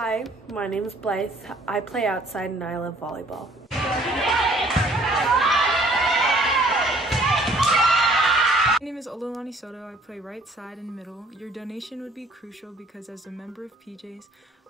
Hi, my name is Blythe. I play outside and I love volleyball. My name is Ololani Soto. I play right side and middle. Your donation would be crucial because as a member of PJs,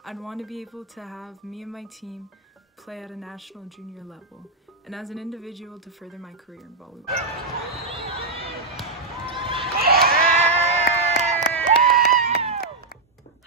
I'd want to be able to have me and my team play at a national junior level, and as an individual to further my career in volleyball.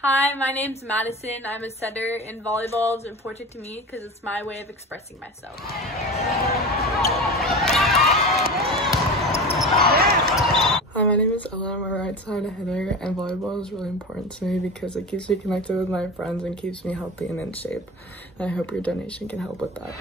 Hi, my name's Madison. I'm a setter, and volleyball is important to me because it's my way of expressing myself. Hi, my name is Ella. I'm a right side hitter, and volleyball is really important to me because it keeps me connected with my friends and keeps me healthy and in shape. And I hope your donation can help with that.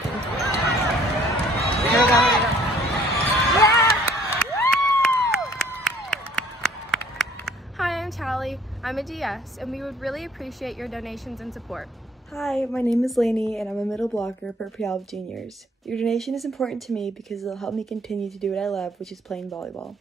Hi, I'm Tally. I'm a DS, and we would really appreciate your donations and support. Hi, my name is Lainey, and I'm a middle blocker for Puyallup Juniors. Your donation is important to me because it'll help me continue to do what I love, which is playing volleyball.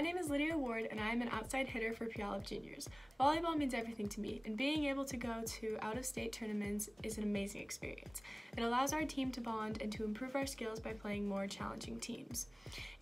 My name is Lydia Ward, and I am an outside hitter for Puyallup Juniors. Volleyball means everything to me, and being able to go to out of state tournaments is an amazing experience. It allows our team to bond and to improve our skills by playing more challenging teams.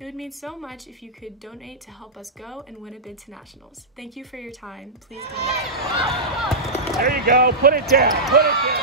It would mean so much if you could donate to help us go and win a bid to nationals. Thank you for your time. Please donate. There you go. Put it down. Put it down.